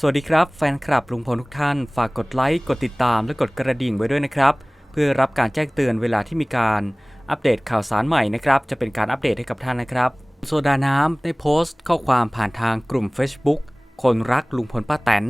สวัสดีครับแฟนคลับลุงพลทุกท่าน ฝากกดไลค์ กดติดตามและกดกระดิ่งไว้ด้วยนะครับ เพื่อรับการแจ้งเตือนเวลาที่มีการอัปเดตข่าวสารใหม่นะครับ จะเป็นการอัปเดตให้กับท่านนะครับ โซดาน้ำได้โพสต์ข้อความผ่านทางกลุ่ม Facebook คนรักลุงพลป้าแตน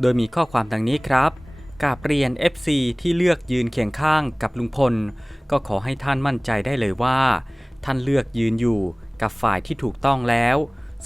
โดยมีข้อความดังนี้ครับกาบเรียน FC ที่เลือกยืนเคียงข้างกับลุงพล ก็ขอให้ท่านมั่นใจได้เลยว่า ท่านเลือกยืนอยู่กับฝ่ายที่ถูกต้องแล้ว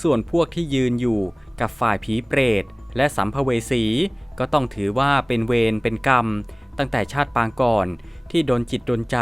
ส่วนพวกที่ยืนอยู่กับฝ่ายผีเปรต และสัมภเวสีก็ต้องถือว่าเป็นเวรเป็นกรรม ตั้งแต่ชาติปางก่อนที่โดนจิตโดนใจ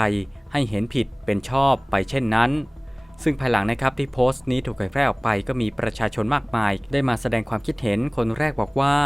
ให้เห็นผิดเป็นชอบไปเช่นนั้น ซึ่งภายหลังนะครับที่โพสต์นี้ถูกเผยแพร่ออกไปก็มีประชาชนมากมาย ได้มาแสดงความคิดเห็นคนแรกบอกว่า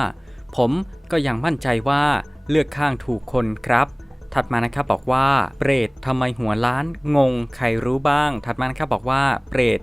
ผมก็ยังมั่นใจว่าเลือกข้างถูกคนครับ ถัดมานะครับบอกว่าเปรตทำไมหัวล้านงงใครรู้บ้าง ถัดมานะครับบอกว่าเปรต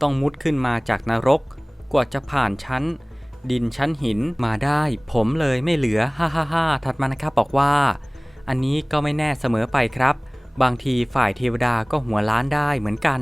ต้องมุดขึ้นมาจากนรก กว่าจะผ่านชั้น ดินชั้นหินมาได้ ผมเลยไม่เหลือฮ่าฮ่าฮ่าถัดมานะครับบอกว่า อันนี้ก็ไม่แน่เสมอไปครับ บางทีฝ่ายเทวดาก็หัวล้านได้เหมือนกัน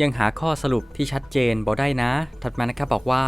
ยังหาข้อสรุปที่ชัดเจนบอกได้นะ ถัดมานะครับบอกว่า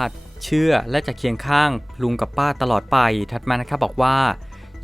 เชื่อและจะเคียงข้างลุงกับป้าตลอดไป ถัดมานะครับบอกว่า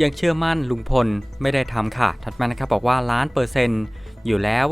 ยังเชื่อมั่นลุงพลไม่ได้ทำค่ะ ถัดมานะครับบอกว่าล้านเปอร์เซ็นต์อยู่แล้ว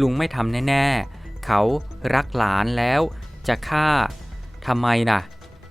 ลุงไม่ทำแน่ ๆ เขารักหลานแล้วจะฆ่าทำไมน่ะ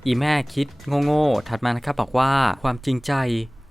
อีแม่คิดโง่ๆถัดมานะครับบอกว่าความจริงใจ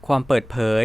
ความเปิดเผย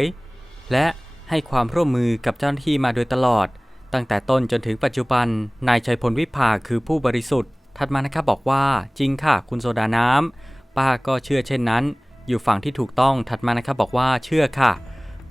และให้ความร่วมมือกับเจ้าหน้าที่มาโดยตลอด ตั้งแต่ต้นจนถึงปัจจุบัน นายชัยพลวิภาคือผู้บริสุทธิ์ ถัดมานะครับบอกว่าจริงค่ะ คุณโซดาน้ำป้าก็เชื่อเช่นนั้น อยู่ฝั่งที่ถูกต้องถัดมานะครับบอกว่าเชื่อค่ะ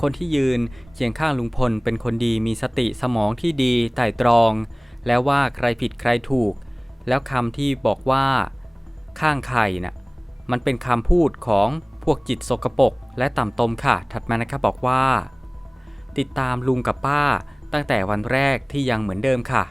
คนที่ยืนเคียงข้างลุงพล เป็นคนดีมีสติสมองที่ดีไต่ตรอง แล้วว่าใครผิดใครถูก แล้วคำที่บอกว่า ข้างใครน่ะ มันเป็นคำพูดของพวกจิตสกปรกและต่ำตมค่ะ ถัดมานะครับบอกว่า ติดตามลุงกับป้าตั้งแต่วันแรกที่ยังเหมือนเดิมค่ะ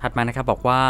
ถัดมานะครับบอกว่า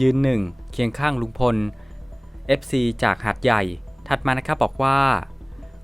ยืนหนึ่งเคียงข้างลุงพล FC จากหาดใหญ่ ถัดมานะครับบอกว่า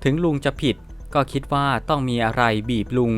ถึงลุงจะผิดก็คิดว่าต้องมีอะไรบีบลุง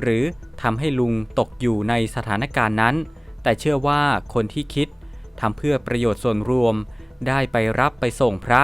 หรือทำให้ลุงตกอยู่ในสถานการณ์นั้น แต่เชื่อว่าคนที่คิดทำเพื่อประโยชน์ส่วนรวม ได้ไปรับไปส่งพระ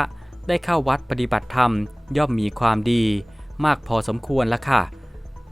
ได้เข้าวัดปฏิบัติธรรม ย่อมมีความดี มากพอสมควรแล้วค่ะ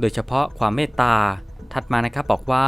โดยเฉพาะความเมตตา ถัดมานะครับบอกว่า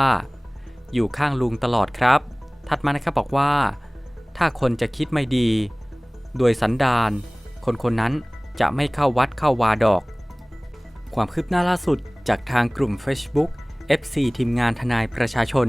อยู่ข้างลุงตลอดครับ ถัดมานะครับบอกว่า ถ้าคนจะคิดไม่ดี โดยสันดาน คนคนนั้นจะไม่เข้าวัดเข้าวาดอก ความคืบหน้าล่าสุดจากทางกลุ่ม Facebook FC ทีมงานทนายประชาชน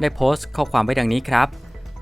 ได้โพสต์ข้อความไว้ดังนี้ครับ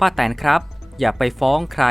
ป้าแตนครับ อย่าไปฟ้องใคร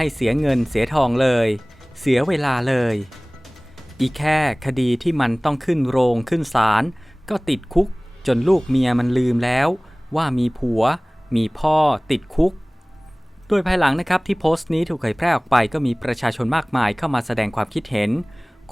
ให้เสียเงินเสียทองเลย เสียเวลาเลย อีกแค่คดีที่มันต้องขึ้นโรงขึ้นศาลก็ติดคุกจนลูกเมียมันลืมแล้ว ว่ามีผัว มีพ่อติดคุกโดยภายหลังนะครับที่โพสต์นี้ถูกเผยแพร่ออกไปก็มีประชาชนมากมายเข้ามาแสดงความคิดเห็น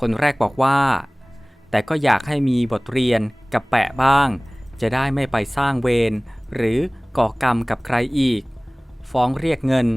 คนแรกบอกว่า แต่ก็อยากให้มีบทเรียนกับแปะบ้าง จะได้ไม่ไปสร้างเวรหรือก่อกรรมกับใครอีก ฟ้องเรียกเงิน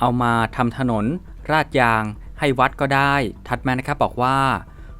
เอามาทำถนน ราดยาง ให้วัดก็ได้ถัดมานะครับบอกว่า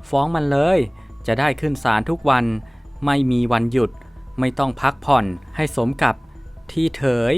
ฟ้องมันเลย จะได้ขึ้นศาลทุกวัน ไม่มีวันหยุด ไม่ต้องพักผ่อนให้สมกับที่เถย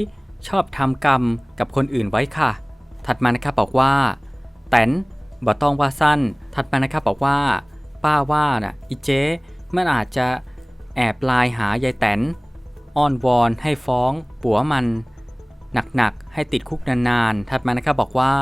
ชอบทำกรรมกับคนอื่นไว้ค่ะ ถัดมานะครับบอกว่า แตนบ่ต้องว่าสั้น ถัดมานะครับบอกว่า ป้าว่าน่ะอีเจ๊มันอาจจะแอบไลน์หายายแตนอ้อนวอนให้ฟ้อง ปัวมัน หนักๆ ให้ติดคุกนานๆ ถัดมานะครับบอกว่า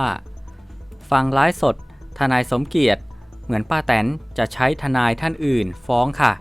ฟังไลฟ์สด ทนายสมเกียรติ เหมือนป้าแตนจะใช้ทนายท่านอื่น ฟ้องค่ะ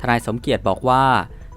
ทนายสมเกียรติบอกว่า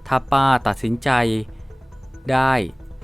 ถ้าป้าตัดสินใจ ได้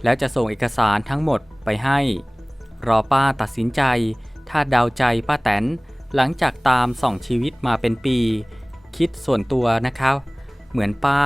แล้วจะส่งเอกสารทั้งหมดไปให้ รอป้าตัดสินใจ ถ้าเดาใจป้าแตนหลังจากตามส่องชีวิตมาเป็นปี คิดส่วนตัวนะครับ เหมือนป้า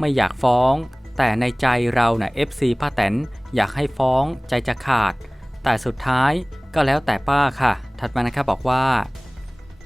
ไม่อยากฟ้อง แต่ในใจเราเนะ่ะ FC ป้าแตนอยากให้ฟ้องใจจะขาด แต่สุดท้ายก็แล้วแต่ป้าค่ะ ถัดมานะครับบอกว่า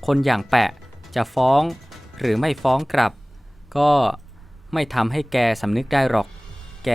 คนอย่างแปะจะฟ้อง หรือไม่ฟ้องกลับ ก็ไม่ทำให้แกสำนึกได้หรอก แก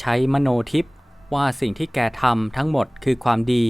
ใช้มโนทิพย์ว่าสิ่งที่แกทำทั้งหมดคือความดี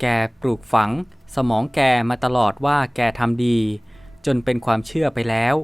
แกปลูกฝัง สมองแกมาตลอดว่าแกทำดี จนเป็นความเชื่อไปแล้ว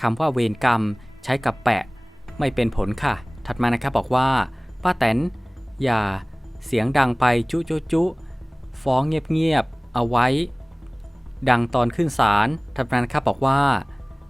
คำว่าเวรกรรมใช้กับแปะ ไม่เป็นผลค่ะ ถัดมานะครับบอกว่า ป้าแตนอย่าเสียงดังไปจุจุจุฟ้องเงียบๆเอาไว้ ดังตอนขึ้นศาลทัพนั้นครับบอกว่า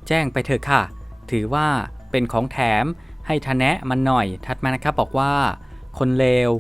แจ้งไปเถอะค่ะ ถือว่าเป็นของแถมให้ทะแนะมันหน่อยทัดมานะครับบอกว่า คนเลว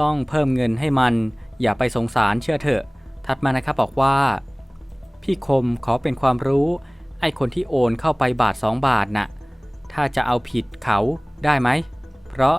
ต้องเพิ่มเงินให้มัน อย่าไปสงสารเชื่อเถอะทัดมานะครับบอกว่า พี่คมขอเป็นความรู้ไอ้คนที่โอนเข้าไปบาท 2 บาทน่ะ ถ้าจะเอาผิดเขาได้ไหม เพราะ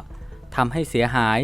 ทำให้เสียหาย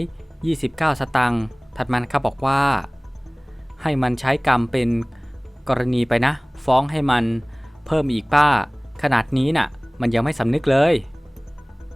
29 สตังค์ถัดมานครับบอกว่า ให้มันใช้กรรมเป็นกรณีไปนะ ฟ้องให้มันเพิ่มอีกป้า ขนาดนี้น่ะ มันยังไม่สำนึกเลย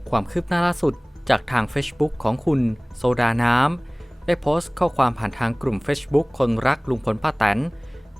ความคืบหน้าล่าสุดจากทาง Facebook ของคุณโซดาน้ำได้โพสต์ข้อความผ่านทางกลุ่ม Facebook คนรักลุงพลป้าแตน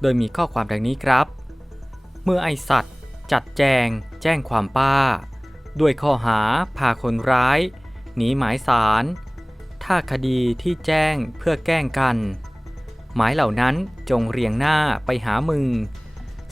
โดยมีข้อความดังนี้ครับ เมื่อไอสัตว์ จัดแจง แจ้งความป้า ด้วยข้อหาพาคนร้าย หนีหมายสาร ถ้าคดีที่แจ้งเพื่อแกล้งกัน หมายเหล่านั้นจงเรียงหน้าไปหามึง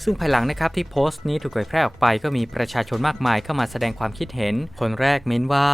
ซึ่งภายหลังนะครับที่โพสต์นี้ถูกเผยแพร่ออกไปก็มีประชาชนมากมายเข้ามาแสดงความคิดเห็น คนแรกเม้นว่า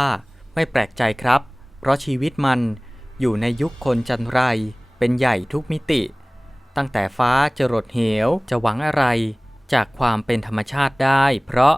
ไม่แปลกใจครับ เพราะชีวิตมันอยู่ในยุคคนจันไร เป็นใหญ่ทุกมิติ ตั้งแต่ฟ้าจะรดเหวจะหวังอะไร จากความเป็นธรรมชาติได้ เพราะ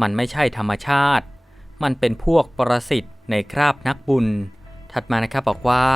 มันไม่ใช่ธรรมชาติ มันเป็นพวกปรสิตในคราบนักบุญ ถัดมานะครับบอกว่า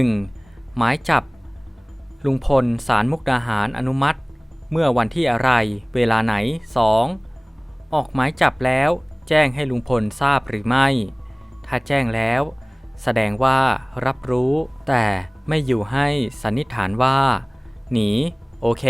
1. หมายจับ ลุงพลสารมุกดาหารอนุมัติ เมื่อวันที่อะไร เวลาไหน 2. ออกหมายจับแล้ว แจ้งให้ลุงพลทราบหรือไม่ ถ้าแจ้งแล้ว แสดงว่ารับรู้ แต่ไม่อยู่ให้สันนิษฐานว่า หนี โอเค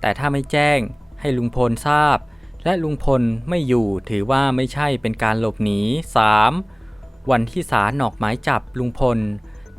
แต่ถ้าไม่แจ้งให้ลุงพลทราบ และลุงพลไม่อยู่ถือว่าไม่ใช่เป็นการหลบหนี 3. วันที่ศาลออกหมายจับลุงพล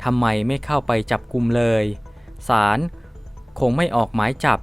ทำไมไม่เข้าไปจับกลุ่มเลยศาลคงไม่ออกหมายจับ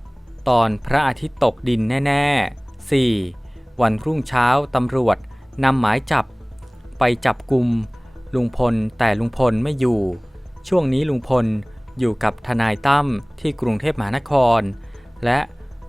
ตอนพระอาทิตย์ตกดินแน่ ๆ 4. วันรุ่งเช้าตำรวจนำหมายจับ ไปจับกลุ่มลุงพลแต่ลุงพลไม่อยู่ ช่วงนี้ลุงพลอยู่กับทนายตั้มที่กรุงเทพมหานคร และ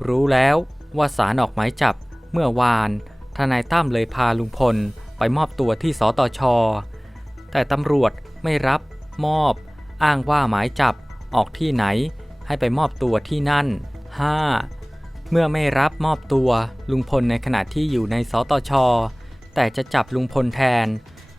รู้แล้วว่าศาลออกหมายจับ เมื่อวานทนายตั้มเลยพาลุงพลไปมอบตัวที่สตช แต่ตำรวจไม่รับมอบ อ้างว่าหมายจับออกที่ไหน ให้ไปมอบตัวที่นั่น 5. เมื่อไม่รับมอบตัวลุงพลในขณะที่อยู่ในสตช แต่จะจับลุงพลแทน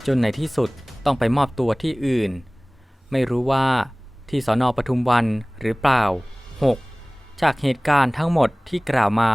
จนในที่สุดต้องไปมอบตัวที่อื่น ไม่รู้ว่าที่สอนอปทุมวันหรือเปล่า 6. จากเหตุการณ์ทั้งหมดที่กล่าวมา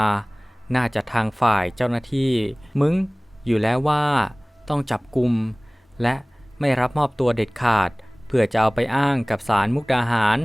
น่าจะทางฝ่ายเจ้าหน้าที่ มึงอยู่แล้วว่าต้องจับกลุ่มและไม่รับมอบตัวเด็ดขาด เพื่อจะเอาไปอ้างกับศาลมุกดาหาร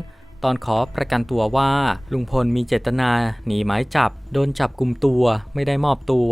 ตอนขอประกันตัวว่าลุงพลมีเจตนาหนีหมายจับ โดนจับกลุ่มตัวไม่ได้มอบตัว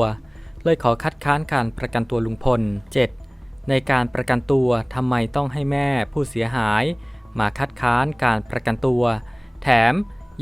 เลยขอคัดค้านการประกันตัวลุงพล 7. ในการประกันตัวทำไมต้องให้แม่ผู้เสียหาย มาคัดค้านการประกันตัว แถม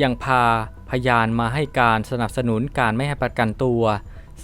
ยังพา พยานมาให้การสนับสนุนการไม่ให้ประกันตัว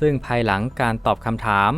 ซึ่งภายหลังการตอบคำถาม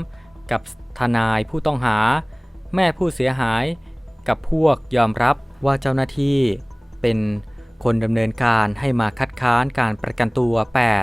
กับทนายผู้ต้องหา แม่ผู้เสียหาย กับพวกยอมรับว่าเจ้าหน้าที่เป็นคนดำเนินการให้มาคัดค้านการประกันตัว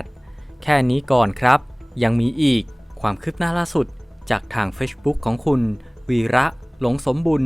8 แค่นี้ก่อนครับ ยังมีอีกความคืบหน้าล่าสุด จากทาง Facebook ของคุณ วีระหลงสมบุญ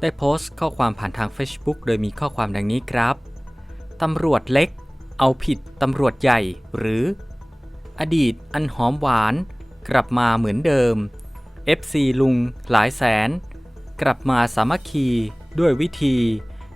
ได้โพสต์ข้อความผ่านทาง Facebook โดยมีข้อความดังนี้ครับ ตำรวจเล็ก เอาผิดตำรวจใหญ่ หรือ อดีตอันหอมหวาน กลับมาเหมือนเดิม FC ลุงหลายแสน กลับมาสามัคคีด้วยวิธี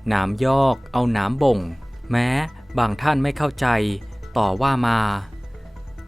หนามยอกเอาหนามบ่ง แม้บางท่านไม่เข้าใจ ต่อว่ามา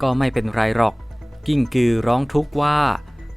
ก็ไม่เป็นไรหรอก กิ้งกือร้องทุกข์ว่า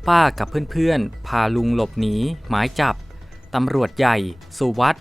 ป้ากับเพื่อนๆ พาลุงหลบหนีหมายจับ ตำรวจใหญ่ สุวัต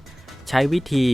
ใช้วิธี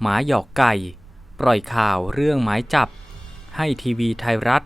หมาหยอกไก่ ปล่อยข่าวเรื่องหมายจับ ให้ทีวีไทยรัฐ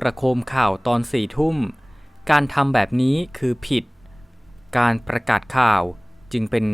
ประโคมข่าวตอนสี่ทุ่ม การทำแบบนี้คือผิด การประกาศข่าวจึงเป็น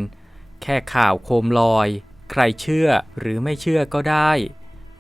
แค่ข่าวโคมลอย ใครเชื่อหรือไม่เชื่อก็ได้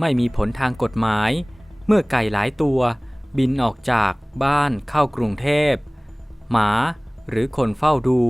ไม่มีผลทางกฎหมาย เมื่อไก่หลายตัวบินออกจากบ้านเข้ากรุงเทพ หมาหรือคนเฝ้าดู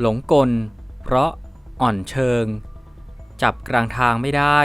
หลงกล เพราะอ่อนเชิง จับกลางทางไม่ได้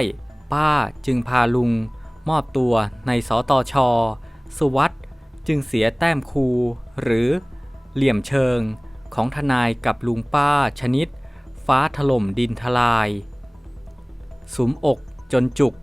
ป้าจึงพาลุง มอบตัวในสตช สุวัตจึงเสียแต้มคูหรือ เหลี่ยมเชิงของทนายกับลุงป้าชนิด ฟ้าถล่มดินทลาย สุมอกจนจุกแ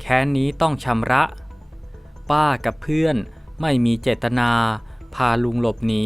แค้นนี้ต้องชำระ ป้ากับเพื่อนไม่มีเจตนา พาลุงหลบหนี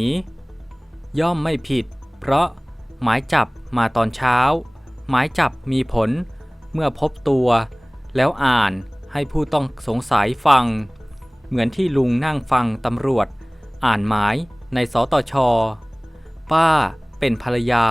ย่อมไม่ผิด เพราะหมายจับมาตอนเช้า หมายจับมีผลเมื่อพบตัว แล้วอ่านให้ผู้ต้องสงสัยฟัง เหมือนที่ลุงนั่งฟังตำรวจ อ่านหมายในสตช ป้าเป็นภรรยา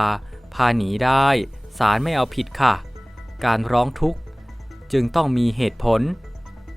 พาหนีได้ศาลไม่เอาผิดค่ะ การร้องทุกข์จึงต้องมีเหตุผล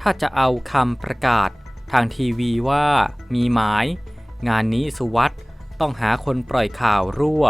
ถ้าจะเอาคำประกาศทางทีวีว่ามีหมาย งานนี้สุวัสดต้องหาคนปล่อยข่าวรั่ว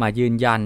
มายืนยัน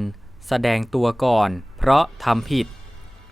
แสดงตัวก่อน เพราะทำผิด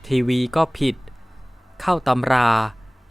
ทีวีก็ผิด เข้าตำรา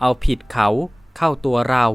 เอาผิดเขาเข้าตัวเรา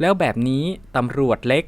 แล้วแบบนี้ตำรวจเล็ก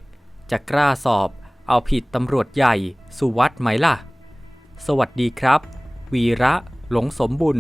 จะกล้าสอบเอาผิดตำรวจใหญ่สุวัสด์ไหมล่ะ สวัสดีครับ วีระหลงสมบุญ